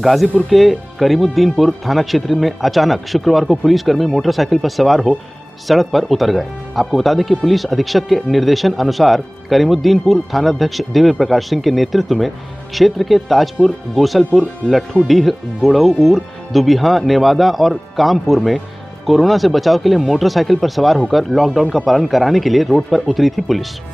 गाजीपुर के करीमुद्दीनपुर थाना क्षेत्र में अचानक शुक्रवार को पुलिसकर्मी मोटरसाइकिल पर सवार हो सड़क पर उतर गए। आपको बता दें कि पुलिस अधीक्षक के निर्देशन अनुसार करीमुद्दीनपुर थानाध्यक्ष दिव्य प्रकाश सिंह के नेतृत्व में क्षेत्र के ताजपुर, गोसलपुर, लट्ठू, डीह, गोड़ऊर, दुबिहा, नेवादा और कामपुर में कोरोना से बचाव के लिए मोटरसाइकिल पर सवार होकर लॉकडाउन का पालन कराने के लिए रोड पर उतरी थी पुलिस।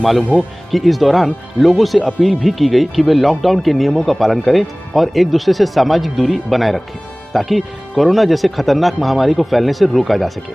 मालूम हो कि इस दौरान लोगों से अपील भी की गई कि वे लॉकडाउन के नियमों का पालन करें और एक दूसरे से सामाजिक दूरी बनाए रखें, ताकि कोरोना जैसे खतरनाक महामारी को फैलने से रोका जा सके।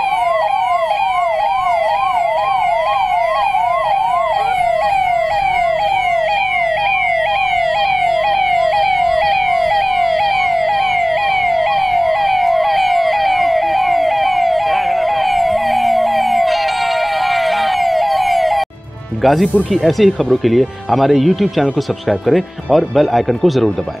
गाजीपुर की ऐसी ही खबरों के लिए हमारे YouTube चैनल को सब्सक्राइब करें और बेल आइकन को ज़रूर दबाएँ।